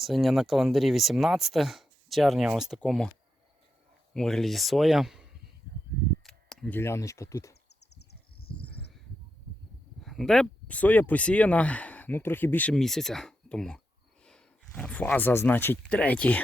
Сьогодні на календарі 18 червня, ось такому вигляді соя. Діляночка тут. Де соя посіяна ну, трохи більше місяця тому. Фаза, значить, третій.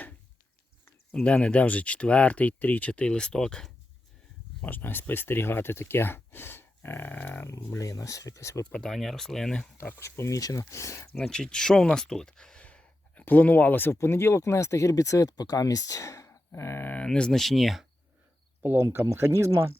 Де не де вже четвертий, тричатий листок. Можна спостерігати таке. Е, блін, ось якесь випадання рослини також помічено. Значить, що в нас тут? Планувалося в понеділок внести гербіцид, поки місць е, незначні поломка механізма.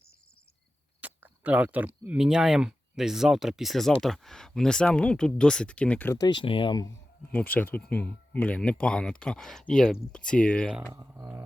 Трактор міняємо. Десь завтра, післязавтра внесемо. Ну, тут досить таки не критично. Я взагалі тут, ну, блін, непогано така. Є ці е,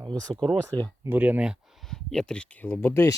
високорослі буряни, є трішки лободи,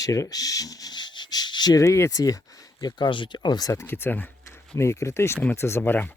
щириці, як кажуть, але все-таки це не є критично, ми це заберемо.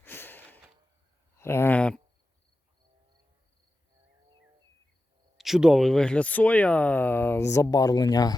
Чудовий вигляд соя, забарвлення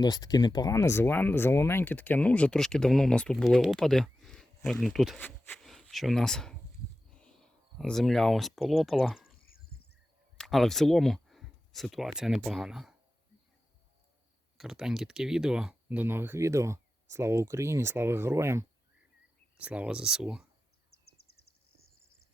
досить таки непогане, зелен, зелененьке таке. Ну, вже трошки давно у нас тут були опади. Видно тут, що у нас земля ось полопала. Але в цілому ситуація непогана. Коротеньке таке відео. До нових відео. Слава Україні, слава героям, слава ЗСУ.